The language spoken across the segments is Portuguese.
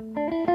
Música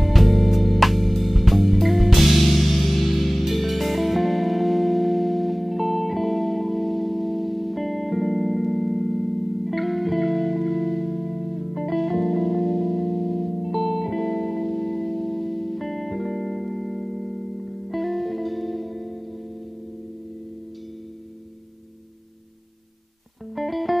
Música